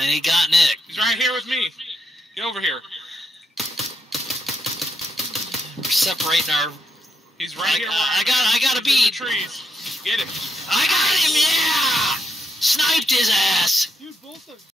And he got Nick. He's right here with me. Get over here. We're separating our. He's right I, here. I, I got. I got a bead. the beat. trees. Get him. I got him. Yeah. Sniped his ass. Dude, both of